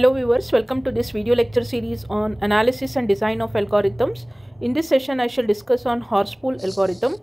Hello viewers, welcome to this video lecture series on analysis and design of algorithms. In this session I shall discuss on Horspool algorithm.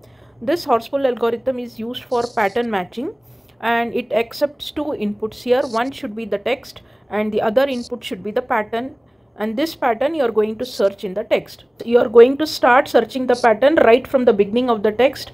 This Horspool algorithm is used for pattern matching and it accepts two inputs here. One should be the text and the other input should be the pattern and this pattern you are going to search in the text. You are going to start searching the pattern right from the beginning of the text.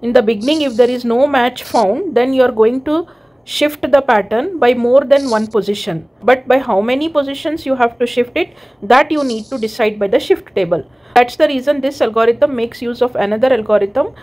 In the beginning if there is no match found then you are going to shift the pattern by more than one position. But by how many positions you have to shift it that you need to decide by the shift table. That's the reason this algorithm makes use of another algorithm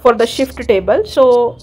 for the shift table. So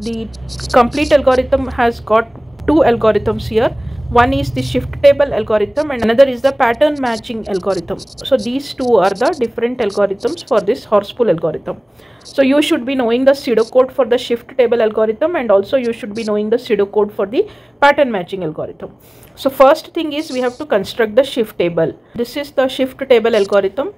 the complete algorithm has got two algorithms here one is the shift table algorithm and another is the pattern matching algorithm. So these two are the different algorithms for this horse Horspool algorithm. So you should be knowing the pseudocode for the shift table algorithm and also you should be knowing the pseudocode for the pattern matching algorithm. So first thing is we have to construct the shift table. This is the shift table algorithm.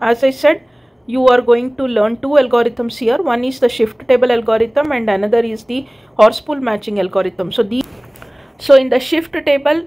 As i said you are going to learn two algorithms here. One is the shift table algorithm and another is the horse Horspool matching algorithm. So the so in the shift table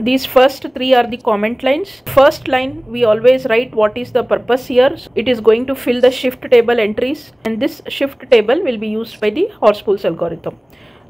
these first three are the comment lines. First line we always write what is the purpose here. It is going to fill the shift table entries and this shift table will be used by the horse Horspool's algorithm.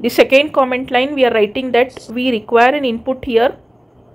The second comment line we are writing that we require an input here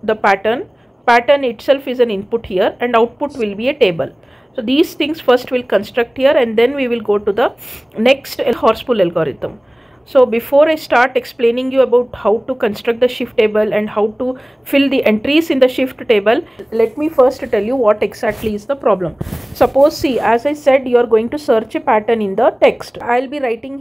the pattern. Pattern itself is an input here and output will be a table. So these things first we'll construct here and then we will go to the next Horspool algorithm so before I start explaining you about how to construct the shift table and how to fill the entries in the shift table, let me first tell you what exactly is the problem. Suppose see as I said you are going to search a pattern in the text. I will be writing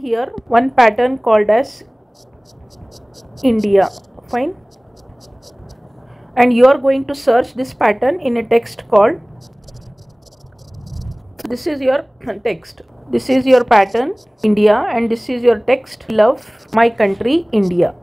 here one pattern called as India. Fine. And you are going to search this pattern in a text called this is your text this is your pattern india and this is your text love my country india.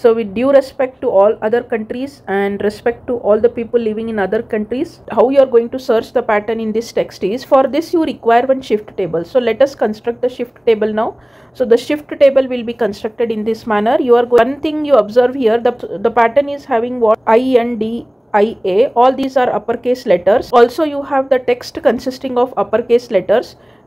So with due respect to all other countries and respect to all the people living in other countries how you are going to search the pattern in this text is for this you require one shift table. So let us construct the shift table now. So the shift table will be constructed in this manner. You are going, one thing you observe here the the pattern is having what? I and d IA all these are uppercase letters. Also you have the text consisting of uppercase letters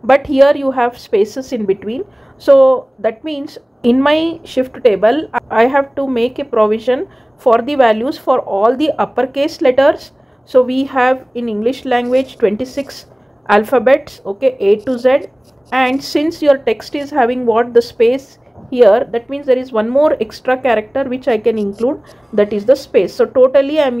but here you have spaces in between. So that means in my shift table I have to make a provision for the values for all the uppercase letters. So we have in English language 26 alphabets okay A to Z. And since your text is having what the space here that means there is one more extra character which I can include. That is the space. So totally I am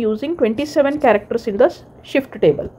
using 27 characters in the shift table.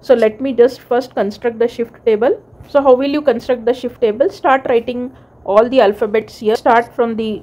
So let me just first construct the shift table so how will you construct the shift table? Start writing all the alphabets here. Start from the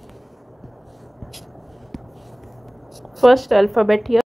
first alphabet here.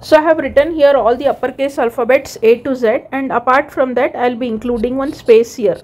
So I have written here all the uppercase alphabets A to Z and apart from that I will be including one space here.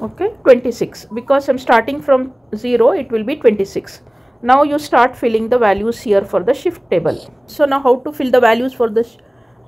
Okay 26 because I'm starting from 0 it will be 26 now you start filling the values here for the shift table. So now how to fill the values for the sh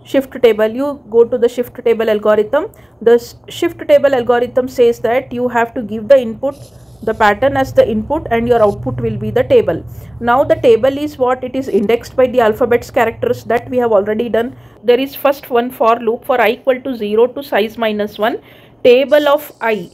shift table? You go to the shift table algorithm. The shift table algorithm says that you have to give the input the pattern as the input and your output will be the table. Now the table is what? It is indexed by the alphabets characters that we have already done. There is first one for loop for i equal to 0 to size minus 1 table of i.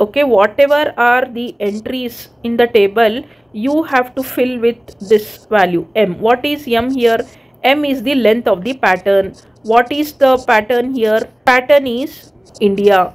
Okay whatever are the entries in the table you have to fill with this value m. What is m here? m is the length of the pattern. What is the pattern here? Pattern is india.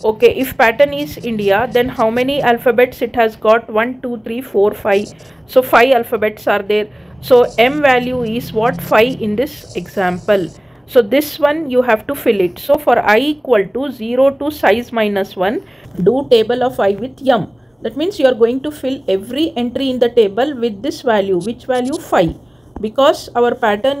Okay if pattern is india then how many alphabets it has got? 1 2 3 4 5 so 5 alphabets are there. So m value is what? 5 in this example. So this one you have to fill it. So for i equal to 0 to size minus 1 do table of i with yum that means you are going to fill every entry in the table with this value. Which value? 5 because our pattern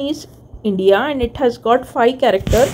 is india and it has got 5 characters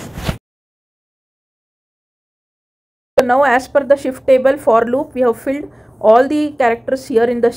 so now as per the shift table for loop we have filled all the characters here in the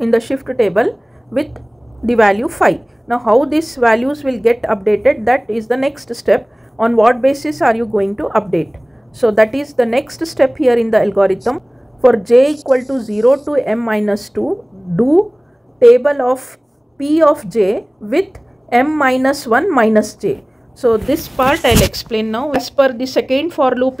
in the shift table with the value 5 now how these values will get updated that is the next step. On what basis are you going to update? So that is the next step here in the algorithm for j equal to 0 to m minus 2 do table of p of j with m minus 1 minus j. So this part I'll explain now. As per the second for loop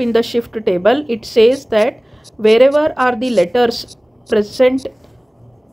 in the shift table, it says that wherever are the letters present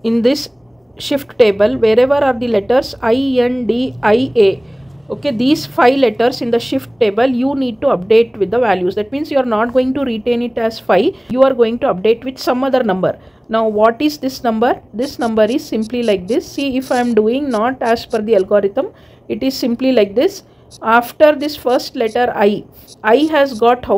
in this shift table, wherever are the letters I, N, D, I, A, okay these five letters in the shift table you need to update with the values. That means you are not going to retain it as 5 you are going to update with some other number. Now what is this number? This number is simply like this. See if i am doing not as per the algorithm it is simply like this. After this first letter i i has got how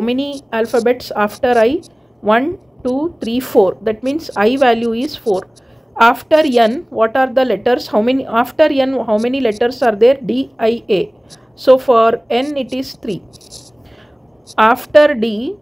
many alphabets after i? 1 2 3 4 that means i value is 4 after n what are the letters? How many after n how many letters are there? D i a. So for n it is 3 after d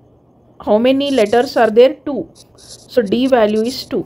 how many letters are there? 2 so d value is 2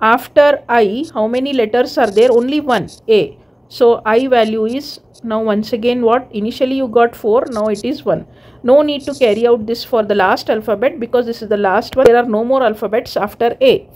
after i how many letters are there? Only one a. So i value is now once again what? Initially you got 4 now it is 1 no need to carry out this for the last alphabet because this is the last one. There are no more alphabets after a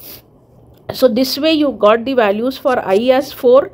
so this way you got the values for i as 4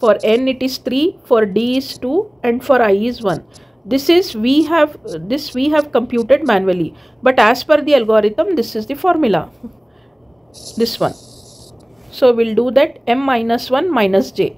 for n it is 3 for d is 2 and for i is 1 this is we have this we have computed manually. But as per the algorithm this is the formula. This one. So we'll do that m minus 1 minus j.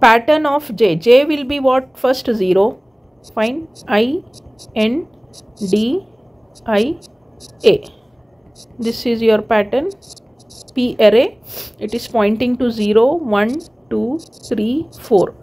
Pattern of j. J will be what? First 0 fine. I n d i a. This is your pattern array it is pointing to 0 1 2 3 4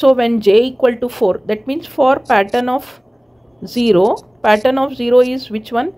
so when j equal to 4 that means for pattern of 0 pattern of 0 is which one?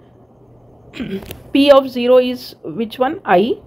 P of 0 is which one? I.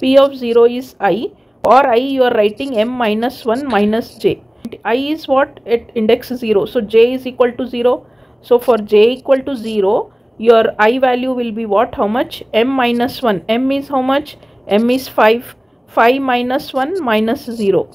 P of 0 is i or i you are writing m minus 1 minus j. I is what? At index 0 so j is equal to 0 so for j equal to 0 your i value will be what? How much? M minus 1 m is how much? M is 5 5 minus 1 minus 0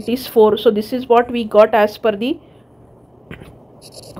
it is 4 so this is what we got as per the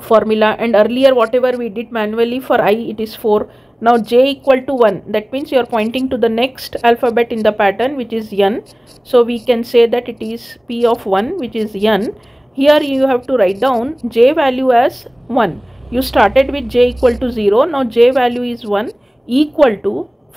formula. And earlier whatever we did manually for i it is 4 now j equal to 1 that means you are pointing to the next alphabet in the pattern which is n. So we can say that it is p of 1 which is n. Here you have to write down j value as 1 you started with j equal to 0 now j value is 1 equal to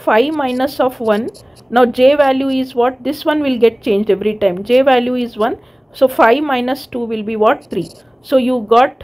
5 minus of 1 now j value is what? This one will get changed every time. J value is 1 so 5 minus 2 will be what? 3 so you got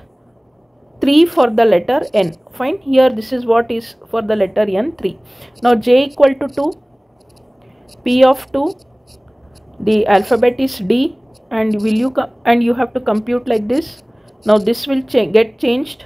3 for the letter n. Fine. Here this is what is for the letter n 3 now j equal to 2 p of 2 the alphabet is d. And will you and you have to compute like this. Now this will ch get changed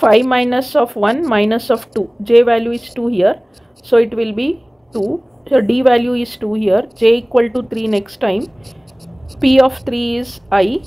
5 minus of 1 minus of 2 j value is 2 here. So it will be 2 so d value is 2 here. J equal to 3 next time. P of 3 is i.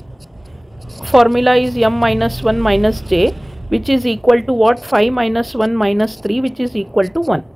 Formula is m minus 1 minus j which is equal to what? 5 minus 1 minus 3 which is equal to 1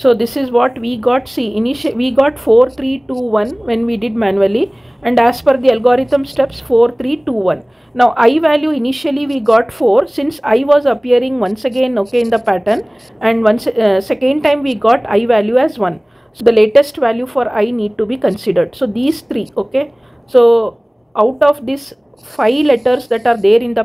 so this is what we got. See initial we got 4 3 2 1 when we did manually. And as per the algorithm steps 4 3 2 1 now i value initially we got 4 since i was appearing once again okay in the pattern. And once uh, second time we got i value as 1 so the latest value for i need to be considered. So these three okay. So out of these five letters that are there in the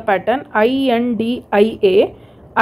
pattern I and d i a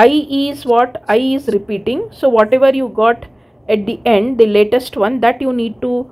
i is what i is repeating. So whatever you got at the end the latest one that you need to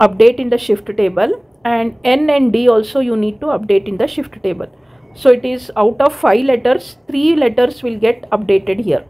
update in the shift table and n and d also you need to update in the shift table. So it is out of five letters three letters will get updated here.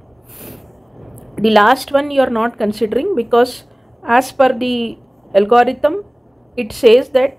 The last one you are not considering because as per the algorithm it says that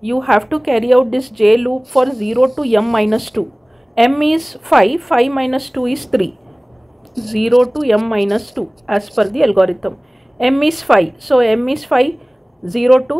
you have to carry out this j loop for 0 to m minus 2 m is 5 5 minus 2 is 3 0 to m minus 2 as per the algorithm. m is 5 so m is 5 0 to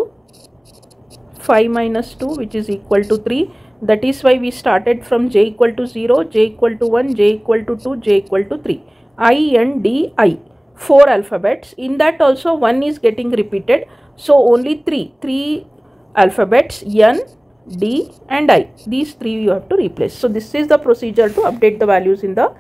5 minus 2 which is equal to 3 that is why we started from j equal to 0 j equal to 1 j equal to 2 j equal to 3 i and d i four alphabets. In that also one is getting repeated. So only three three alphabets n D and I. These three you have to replace. So this is the procedure to update the values in the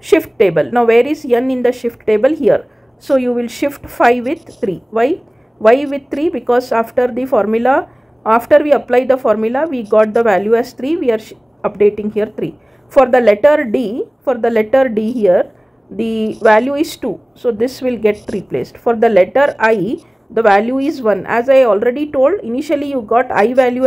shift table. Now where is n in the shift table? Here. So you will shift 5 with 3. Why? Why with 3? Because after the formula, after we apply the formula, we got the value as 3. We are updating here 3. For the letter D, for the letter D here, the value is 2. So this will get replaced. For the letter I, the value is 1. As I already told, initially you got I value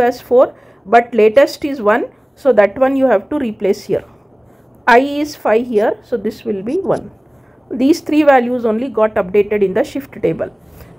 as 4, but latest is 1. So that one you have to replace here. I is 5 here, so this will be 1. These three values only got updated in the shift table.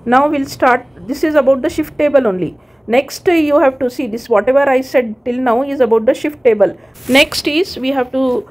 Now we'll start, this is about the shift table only. Next you have to see this whatever I said till now is about the shift table. Next is we have to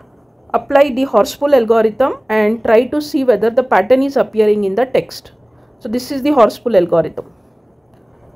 apply the Horspool algorithm and try to see whether the pattern is appearing in the text. So this is the Horspool algorithm.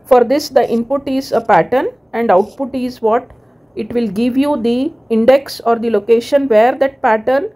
For this the input is a pattern and output is what? It will give you the index or the location where that pattern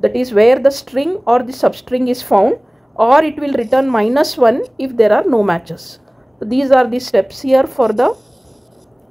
that is where the string or the substring is found or it will return minus 1 if there are no matches. So these are the steps here for the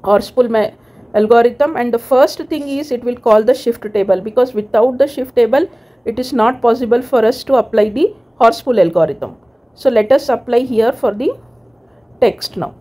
Horspool algorithm and the first thing is it will call the shift table because without the shift table it is not possible for us to apply the Horspool algorithm. So let us apply here for the text now.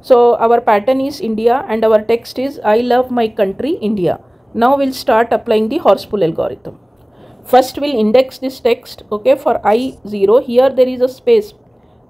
So our pattern is India and our text is I love my country India. Now we'll start applying the Horspool algorithm. First we'll index this text okay for I0 here there is a space.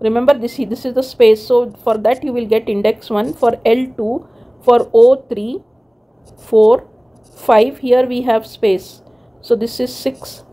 Remember this this is the space. So for that you will get index 1 for L2 for O3 4 5 here we have space. So this is 6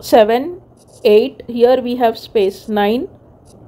7 8 here we have space. 9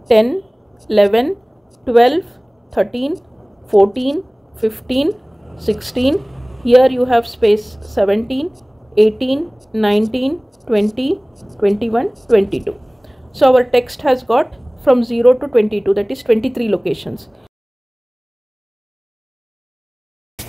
10 11 12 13 14 15 16 here you have space 17 18 19 20 21 22 so our text has got from 0 to 22 that is 23 locations.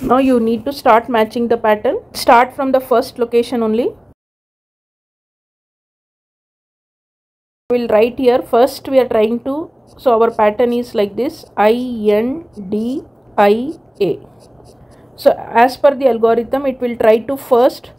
Now you need to start matching the pattern. Start from the first location only. We will write here first we are trying to so our pattern is like this. I n d i a. So as per the algorithm it will try to first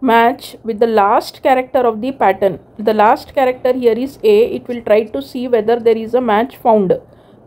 match with the last character of the pattern. The last character here is a. It will try to see whether there is a match found.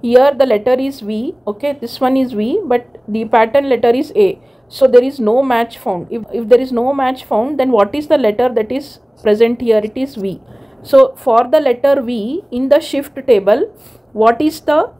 Here the letter is v okay? This one is v but the pattern letter is a. So there is no match found. If, if there is no match found then what is the letter that is present here? It is v so for the letter V in the shift table, what is the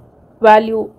value?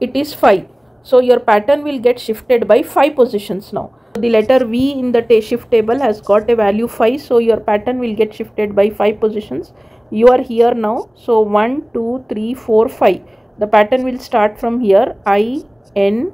It is 5. So your pattern will get shifted by 5 positions now. The letter V in the shift table has got a value 5. So your pattern will get shifted by 5 positions. You are here now. So 1, 2, 3, 4, 5. The pattern will start from here. I, N,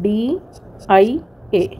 D, I, A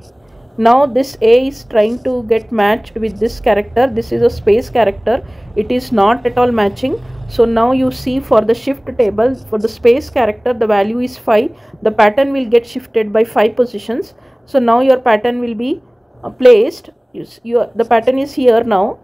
now this a is trying to get matched with this character. This is a space character. It is not at all matching. So now you see for the shift table for the space character the value is 5 the pattern will get shifted by 5 positions. So now your pattern will be uh, placed. You, your the pattern is here now.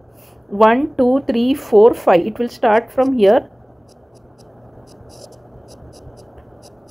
1 2 3 4 5 it will start from here.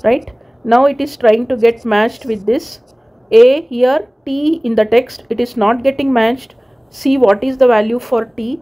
Right? Now it is trying to get matched with this a here T in the text it is not getting matched. See what is the value for T.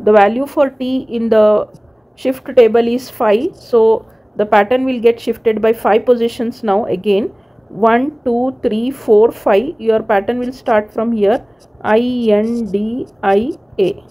The value for T in the shift table is 5. So the pattern will get shifted by 5 positions now again. 1, 2, 3, 4, 5. Your pattern will start from here. I, N, D, I, A.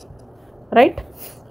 Right.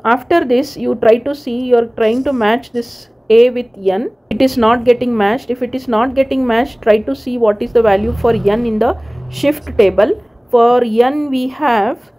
After this you try to see you are trying to match this a with n. It is not getting matched if it is not getting matched try to see what is the value for n in the shift table. For n we have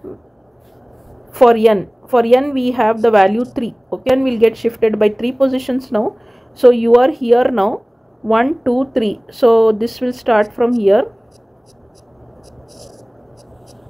for n for n we have the value 3 okay and we'll get shifted by 3 positions now. So you are here now. 1 2 3 so this will start from here.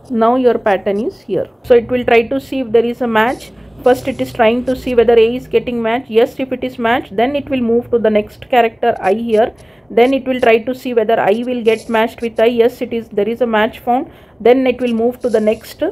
Now your pattern is here. So it will try to see if there is a match first it is trying to see whether a is getting matched. Yes if it is matched then it will move to the next character i here. Then it will try to see whether i will get matched with i. Yes it is there is a match found. Then it will move to the next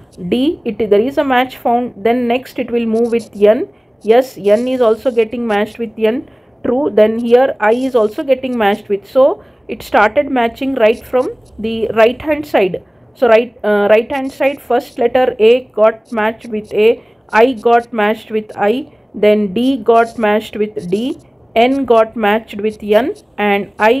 d. It there is a match found. Then next it will move with n. Yes n is also getting matched with n. True. Then here i is also getting matched with. So it started matching right from the right hand side. So right uh, right hand side first letter a got matched with a i got matched with i then d got matched with d n got matched with n and i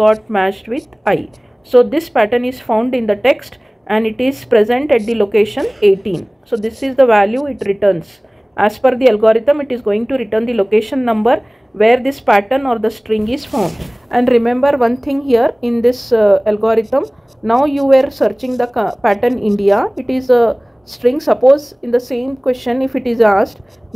got matched with i. So this pattern is found in the text and it is present at the location 18 so this is the value it returns. As per the algorithm it is going to return the location number where this pattern or the string is found. And remember one thing here in this uh, algorithm. Now you were searching the pattern india. It is a string suppose in the same question if it is asked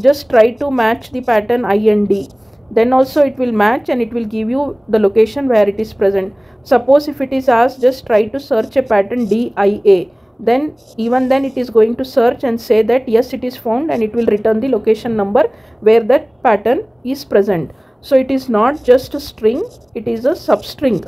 just try to match the pattern i and d. Then also it will match and it will give you the location where it is present. Suppose if it is asked just try to search a pattern dia then even then it is going to search and say that yes it is found and it will return the location number where that pattern is present. So it is not just a string it is a substring.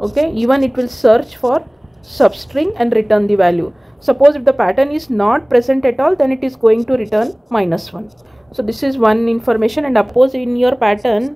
Okay? Even it will search for substring and return the value suppose if the pattern is not present at all then it is going to return minus 1 so this is one information and suppose in your pattern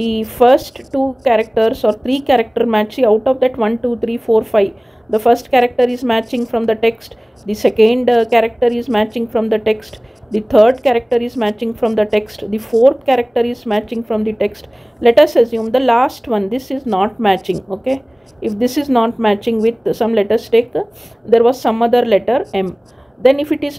the first two characters or three character match out of that 1 2 3 4 5 the first character is matching from the text the second uh, character is matching from the text the third character is matching from the text the fourth character is matching from the text. Let us assume the last one this is not matching okay? If this is not matching with some letters take there was some other letter m. Then if it is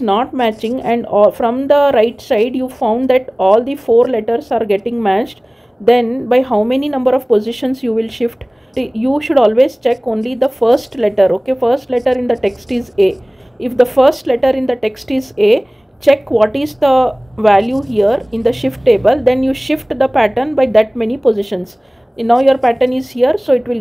not matching and all, from the right side you found that all the four letters are getting matched then by how many number of positions you will shift? You should always check only the first letter okay? First letter in the text is a. If the first letter in the text is a check what is the value here in the shift table then you shift the pattern by that many positions. Now your pattern is here so it will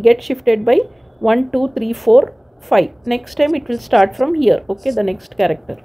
get shifted by 1 2 3 4 5 next time it will start from here okay? The next character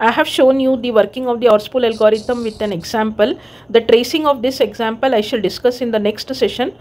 I have shown you the working of the Horspool algorithm with an example. The tracing of this example I shall discuss in the next session.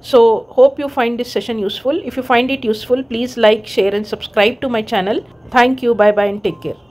So hope you find this session useful. If you find it useful, please like, share and subscribe to my channel. Thank you. Bye bye and take care.